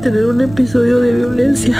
tener un episodio de violencia.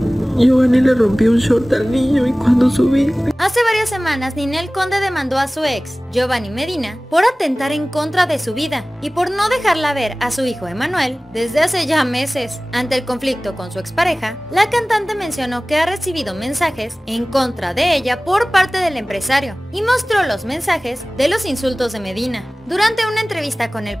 Giovanni le rompió un short al niño y cuando subí... Hace varias semanas Ninel Conde demandó a su ex, Giovanni Medina, por atentar en contra de su vida y por no dejarla ver a su hijo Emanuel desde hace ya meses. Ante el conflicto con su expareja, la cantante mencionó que ha recibido mensajes en contra de ella por parte del empresario y mostró los mensajes de los insultos de Medina. Durante una entrevista con el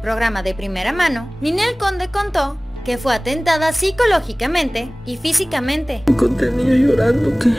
programa de primera mano, Ninel Conde contó que fue atentada psicológicamente y físicamente. Llorando que,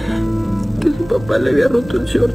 que su papá le había roto el short.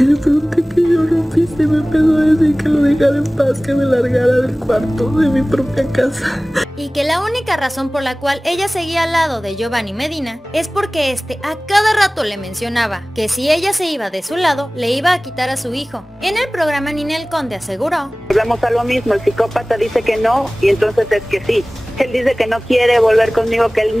Le pregunté que yo rompiste y me empezó a decir que lo dejara en paz, que me largara del cuarto de mi propia casa. Y que la única razón por la cual ella seguía al lado de Giovanni Medina es porque este a cada rato le mencionaba que si ella se iba de su lado, le iba a quitar a su hijo. En el programa Ninel Conde aseguró. Volvemos a lo mismo, el psicópata dice que no y entonces es que sí él dice que no quiere volver conmigo, que él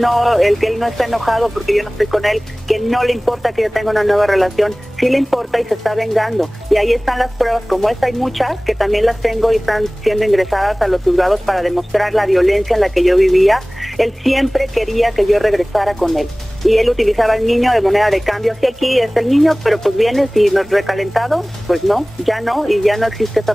no, el que él no está enojado porque yo no estoy con él, que no le importa que yo tenga una nueva relación, sí le importa y se está vengando. Y ahí están las pruebas, como esta hay muchas que también las tengo y están siendo ingresadas a los juzgados para demostrar la violencia en la que yo vivía. Él siempre quería que yo regresara con él. Y él utilizaba al niño de moneda de cambio. Sí, aquí está el niño, pero pues viene si nos recalentado, pues no, ya no, y ya no existe esa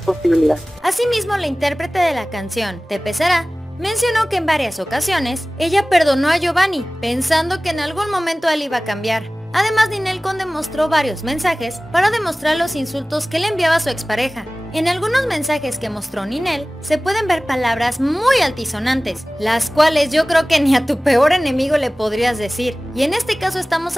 posibilidad. Asimismo, la intérprete de la canción Te Pesará Mencionó que en varias ocasiones ella perdonó a Giovanni, pensando que en algún momento él iba a cambiar. Además, Ninel Conde mostró varios mensajes para demostrar los insultos que le enviaba a su expareja. En algunos mensajes que mostró Ninel se pueden ver palabras muy altisonantes, las cuales yo creo que ni a tu peor enemigo le podrías decir. Y en este caso estamos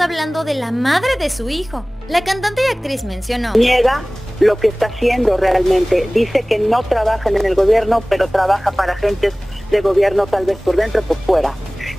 hablando de la madre de su hijo. La cantante y actriz mencionó. Niega lo que está haciendo realmente. Dice que no trabajan en el gobierno, pero trabaja para agentes de gobierno tal vez por dentro o por fuera.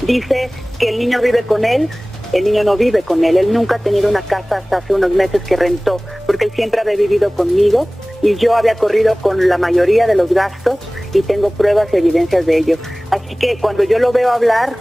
Dice que el niño vive con él, el niño no vive con él, él nunca ha tenido una casa hasta hace unos meses que rentó, porque él siempre había vivido conmigo y yo había corrido con la mayoría de los gastos y tengo pruebas y evidencias de ello. Así que cuando yo lo veo hablar,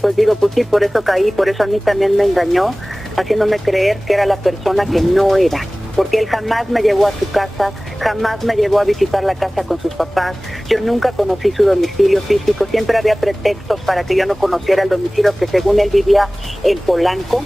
pues digo, pues sí, por eso caí, por eso a mí también me engañó, haciéndome creer que era la persona que no era porque él jamás me llevó a su casa, jamás me llevó a visitar la casa con sus papás, yo nunca conocí su domicilio físico, siempre había pretextos para que yo no conociera el domicilio que según él vivía en Polanco,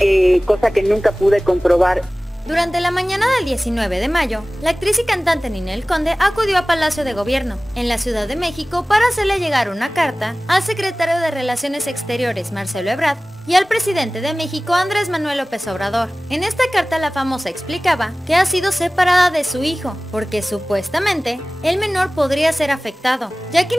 eh, cosa que nunca pude comprobar. Durante la mañana del 19 de mayo, la actriz y cantante Ninel Conde acudió a Palacio de Gobierno, en la Ciudad de México, para hacerle llegar una carta al secretario de Relaciones Exteriores, Marcelo Ebrard, y al presidente de México, Andrés Manuel López Obrador. En esta carta la famosa explicaba que ha sido separada de su hijo, porque supuestamente el menor podría ser afectado, ya que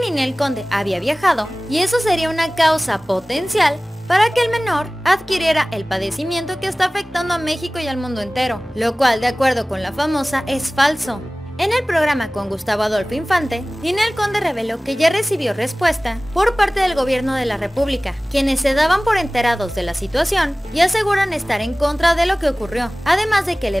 Ninel Conde había viajado, y eso sería una causa potencial para que el menor adquiriera el padecimiento que está afectando a México y al mundo entero, lo cual de acuerdo con la famosa es falso. En el programa con Gustavo Adolfo Infante, Ninel Conde reveló que ya recibió respuesta por parte del gobierno de la República, quienes se daban por enterados de la situación y aseguran estar en contra de lo que ocurrió, además de que le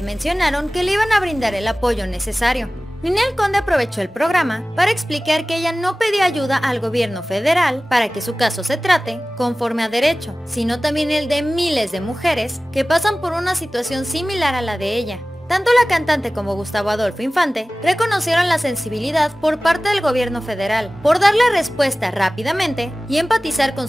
mencionaron que le iban a brindar el apoyo necesario. Ninel Conde aprovechó el programa para explicar que ella no pedía ayuda al gobierno federal para que su caso se trate conforme a derecho, sino también el de miles de mujeres que pasan por una situación similar a la de ella. Tanto la cantante como Gustavo Adolfo Infante reconocieron la sensibilidad por parte del gobierno federal por darle respuesta rápidamente y empatizar con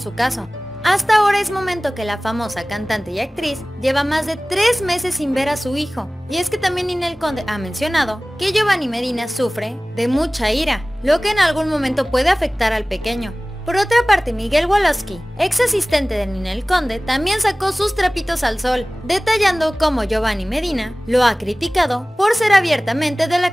su caso, hasta ahora es momento que la famosa cantante y actriz lleva más de tres meses sin ver a su hijo. Y es que también Ninel Conde ha mencionado que Giovanni Medina sufre de mucha ira, lo que en algún momento puede afectar al pequeño. Por otra parte, Miguel Woloski, ex asistente de Ninel Conde, también sacó sus trapitos al sol, detallando cómo Giovanni Medina lo ha criticado por ser abiertamente de la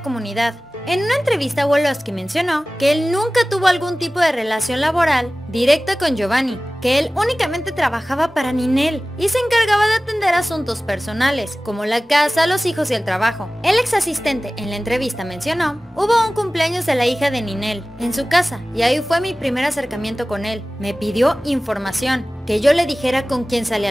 comunidad. En una entrevista Woloski mencionó que él nunca tuvo algún tipo de relación laboral directa con Giovanni, que él únicamente trabajaba para Ninel y se encargaba de atender asuntos personales, como la casa, los hijos y el trabajo. El ex asistente en la entrevista mencionó, hubo un cumpleaños de la hija de Ninel en su casa y ahí fue mi primer acercamiento con él. Me pidió información, que yo le dijera con quién salía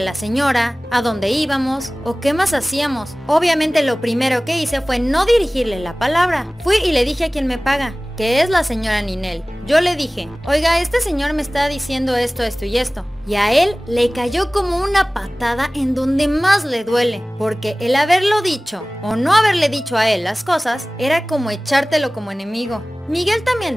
la señora, a dónde íbamos o qué más hacíamos. Obviamente lo primero que hice fue no dirigirle la palabra. Fui y le dije a quién me paga. Que es la señora Ninel. Yo le dije, oiga, este señor me está diciendo esto, esto y esto. Y a él le cayó como una patada en donde más le duele, porque el haberlo dicho o no haberle dicho a él las cosas era como echártelo como enemigo. Miguel también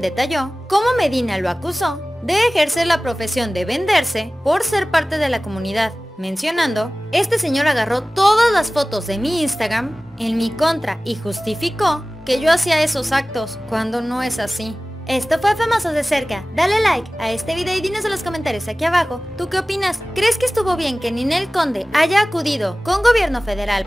detalló cómo Medina lo acusó de ejercer la profesión de venderse por ser parte de la comunidad, mencionando, este señor agarró todas las fotos de mi Instagram en mi contra y justificó que yo hacía esos actos cuando no es así. Esto fue Famosos de Cerca. Dale like a este video y dinos en los comentarios aquí abajo. ¿Tú qué opinas? ¿Crees que estuvo bien que Ninel Conde haya acudido con gobierno federal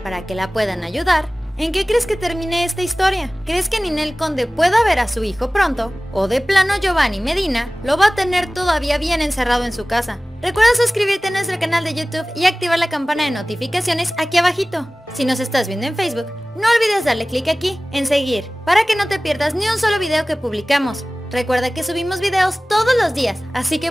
para que la puedan ayudar? ¿En qué crees que termine esta historia? ¿Crees que Ninel Conde pueda ver a su hijo pronto? ¿O de plano Giovanni Medina lo va a tener todavía bien encerrado en su casa? Recuerda suscribirte a nuestro canal de YouTube y activar la campana de notificaciones aquí abajito. Si nos estás viendo en Facebook, no olvides darle clic aquí, en seguir, para que no te pierdas ni un solo video que publicamos. Recuerda que subimos videos todos los días, así que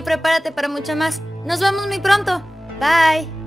prepárate para mucho más. Nos vemos muy pronto. Bye.